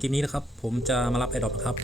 คลิปนี้นะครับ ผมจะมารับ a d o p นะครับ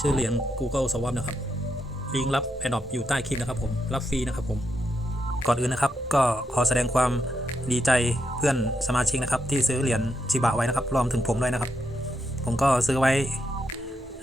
ชื่อเหรียญ Google Swap นะครับ ลิงก์รับ a d o p อยู่ใต้คลิปนะครับผม รับฟรีนะครับผม ก่อนอื่นนะครับ ก็ขอแสดงความดีใจเพื่อนสมาชิกนะครับ ที่ซื้อเหรียญชิบะไว้นะครับ รวมถึงผมด้วยนะครับ ผมก็ซื้อไว้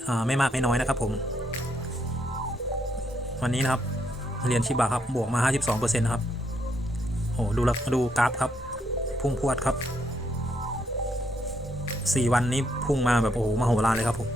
อ่าไม่มากไม่น้อยนะครับผม วันนี้นะครับ เหรียญชิบะครับ บวกมา 52%นะครับ โอ้ดูลดูกราฟครับ พุ่งพวดครับ สี่วันนี้พุ่งมาแบบ โอ้โหมโหฬารเลยครับผม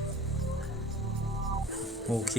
โอเค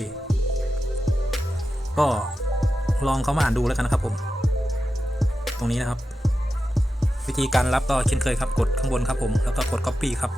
ก็ลองเข้ามาอ่านดูแล้วกันนะครับผม ตรงนี้นะครับ วิธีการรับก็เช่นเคยครับกดข้างบนครับผม แล้วก็กด Copy ครับ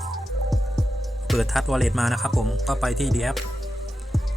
เปิดทัช Wallet มานะครับผมก็ไปที่ d ีแอป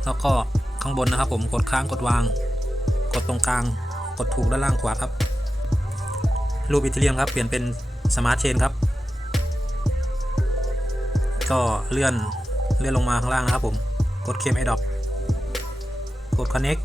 แล้วก็ข้างบนนะครับผมกดค้างกดวาง กดตรงกลาง กดถูกด้านล่างขวาครับรูปอีเทเรียมครับ เปลี่ยนเป็นสมาร์ทเชนครับ ก็เลื่อนเลื่อนลงมาข้างล่างนะครับผม กดเคมไอดอปกด connect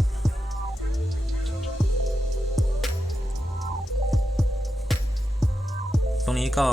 ตรงนี้ก็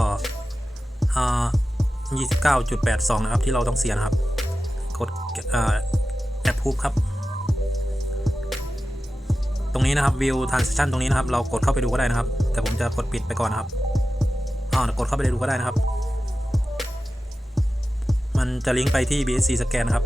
อ่า29.82 นะครับ ที่เราต้องเสียนะครับ กดแอปพูฟครับ ตรงนี้นะครับ view transaction ตรงนี้นะครับ เรากดเข้าไปดูก็ได้นะครับ แต่ผมจะกดปิดไปก่อนนะครับอ่ากดเข้าไปดูก็ได้นะครับ มันจะลิงก์ไปที่ BSC สแกนนะครับ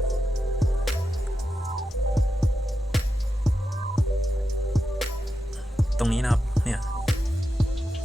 ตรงนี้นะครับ เนี่ย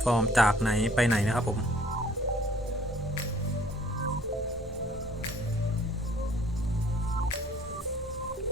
ฟอร์มจากไหนไปไหนนะครับผม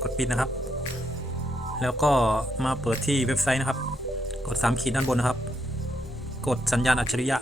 กดปิดนะครับ แล้วก็มาเปิดที่เว็บไซต์นะครับ กด 3 ขีดด้านบนนะครับ กดสัญญาณอัจฉริยะ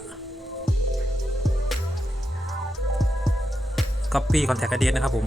Copy Contact Address นะครับผม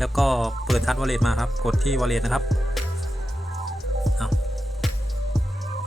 แล้วก็เปิดทัช Wallet มาครับ กดที่ Wallet นะครับ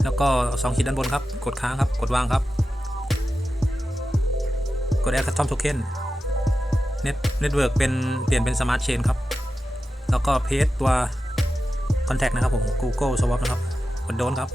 แล้วก็2ขีดด้านบนครับ กดค้างครับ กดวางครับ กด Add Custom Token Net Network เป็นเปลี่ยนเป็น Smart Chain ครับ แล้วก็เพจตัว Contact นะครับผม Google Swap นะครับกดโดนครับ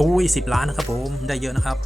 อุ้ย10ล้านนะครับผม ได้เยอะนะครับ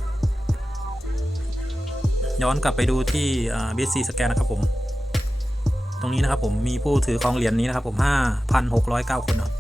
ย้อนกลับไปดูที่ BSC สแกนนะครับผม ตรงนี้นะครับผมมีผู้ถือครองเหรียญนี้นะครับผม5,609 คนนะครับ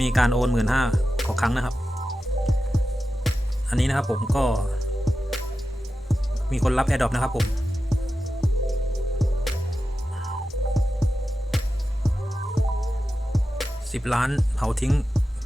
มีการโอน 15,000กว่าครั้งนะครับ อันนี้นะครับผมก็ มีคนรับ AirDrop นะครับผม10ล้านเผาทิ้ง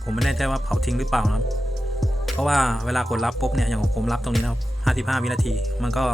ผมไม่แน่ใจว่าเผาทิ้งหรือเปล่านะครับ เพราะว่าเวลากดรับปุ๊บเนี่ยอย่างของผมรับตรงนี้นะครับ55วินาที มันก็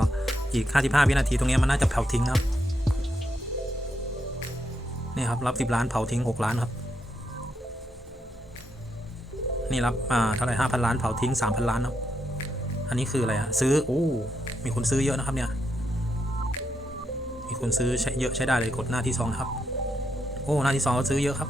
อีก 55 วินาทีตรงนี้มันน่าจะเผาทิ้งนะครับนี่ครับรับ 10 ล้านเผาทิ้ง 6 ล้านครับ นี่รับอ่าเท่าไหร่5,000 ล้านเผาทิ้ง 3,000 ล้านครับอันนี้คืออะไรฮะซื้อโอ้มีคนซื้อเยอะนะครับเนี่ยมีคนซื้อใช้เยอะใช้ได้เลยกดหน้าที่2นะครับ โอ้หน้าที่2ก็ซื้อเยอะครับ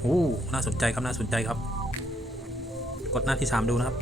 โอ้น่าสนใจครับน่าสนใจครับ กดหน้าที่3ดูนะครับ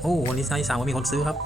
โอ้วันนี้หน้าที่3ก็มีคนซื้อครับ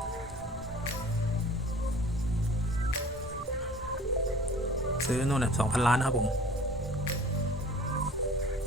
ซื้อโน่นน่ะสองพันล้านนะครับผม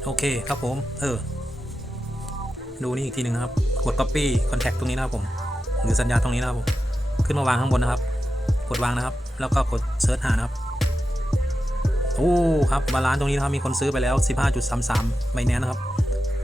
โอเคครับผม เออ ดูนี่อีกทีหนึ่งนะครับ กด copy contact ตรงนี้นะครับผม หรือสัญญาตรงนี้นะครับผม ขึ้นมาวางข้างบนนะครับ กดวางนะครับ แล้วก็กดเซิร์ชหานะครับโอ้ครับบาลานตรงนี้นะครับมีคนซื้อไปแล้ว 15.33ใบแนนนะครับ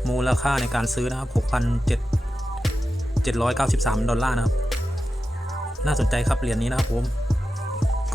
มูลค่าในการซื้อนะครับ6,793 ดอลลาร์นะครับ น่าสนใจครับเหรียญนี้นะครับผม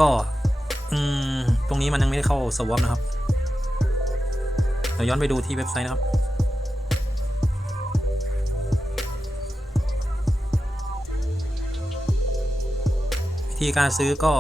ก็ อืม ตรงนี้มันยังไม่ได้เข้าสวอปนะครับ เดี๋ยวย้อนไปดูที่เว็บไซต์นะครับ วิธีการซื้อก็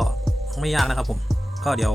ไม่ยากนะครับผม ก็เดี๋ยว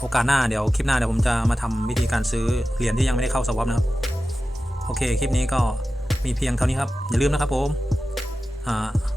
โอกาสหน้าเดี๋ยวคลิปหน้าเดี๋ยวผมจะมาทำวิธีการซื้อเหรียญที่ยังไม่ได้เข้าสวอปนะครับ โอเค คลิปนี้ก็มีเพียงเท่านี้ครับ อย่าลืมนะครับผม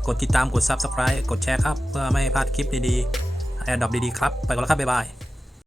กดติดตามกด Subscribe กดแชร์ครับ เพื่อไม่ให้พลาดคลิปดีๆ แอร์ดรอปดีๆครับ ไปก่อนแล้วครับ บ๊ายบาย